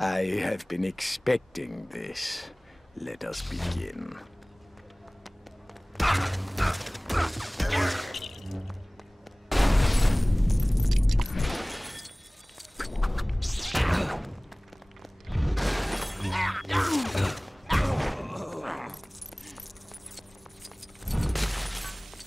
I have been expecting this. Let us begin.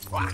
What?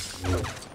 Thank you.